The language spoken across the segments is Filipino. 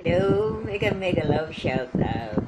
Hello, mega mega love shout out.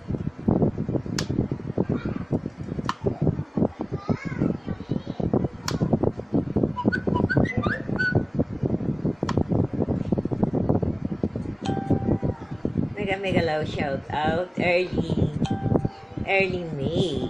Mega mega love shout out early early May.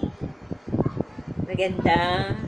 Maganda,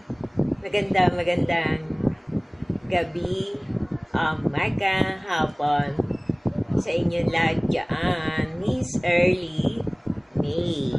maganda, magandang gabi, umaga, hapon sa inyong lahat dyan. Miss Early May.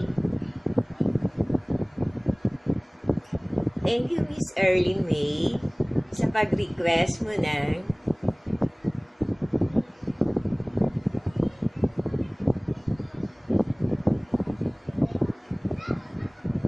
Thank you, Miss Early May, sa pag-request mo ng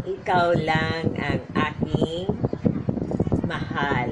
ikaw lang ang aking mahal.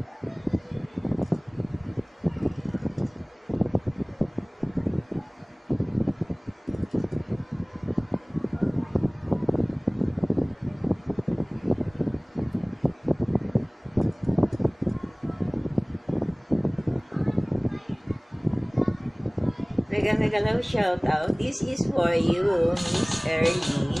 Mega mega love shout out. This is for you, Miss Early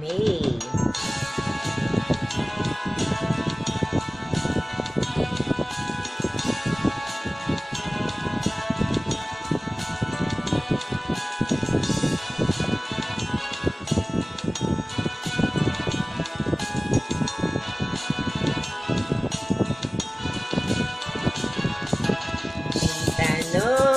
May.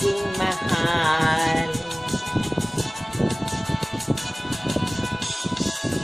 Aking mahal?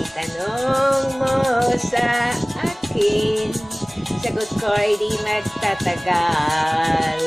Itanong mo sa akin, sagot ko ay di magtatagal.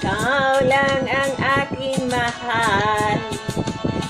Ikaw lang ang aking mahal,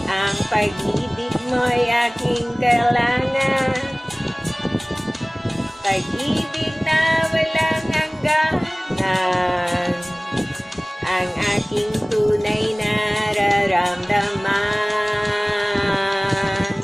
ang pag-ibig mo'y aking kailangan Pag-ibig na walang hangganan. Ang aking tunay na nararamdaman.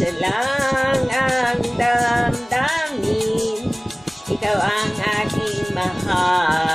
Isa ang damdamin. Ikaw ang aking mahal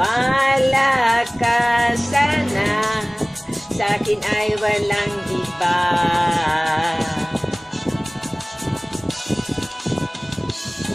Maniwala ka sana. Sa akin ay walang iba.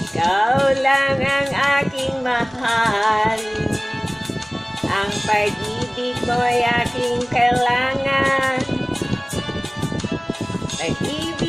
Ikaw lang ang aking mahal. Ang pag-ibig mo'y aking kailangan. Pag-ibig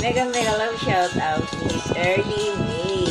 Mega mega love shout out Miss Early May.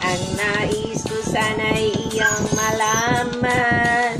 Ang nais ko sana'y iyong malaman.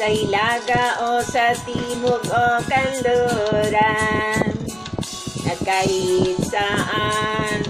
Sa hilaga o sa timog o kanluran At kahit saan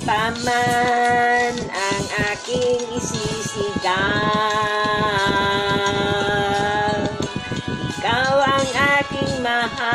paman ang aking isisigaw. Ikaw ang aking mahal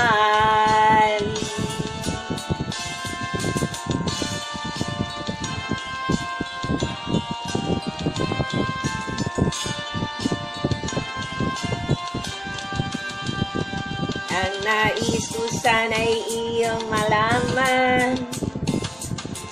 Ang nais ko sana'y iyong malaman.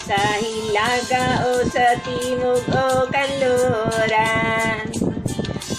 Sa hilaga o sa timog o kanluran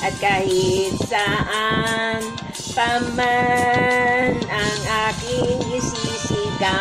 At kahit saan paman ang aking isisigaw.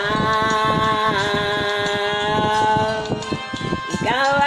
Ikaw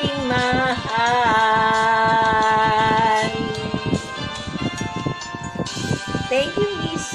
ang aking mahal Thank you, Miss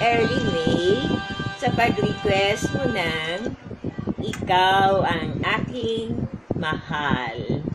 Early May, sa pag-request mo ng Ikaw ang aking mahal.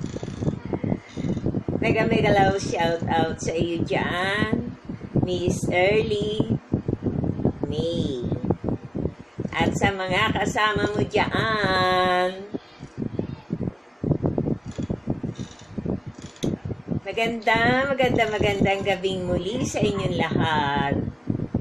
Mega mega love shout out sa iyo dyan, Miss Early May. At sa mga kasama mo dyan, maganda, maganda, magandang gabing muli sa inyong lahat.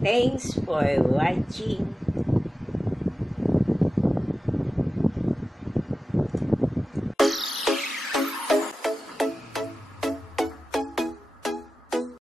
Thanks for watching.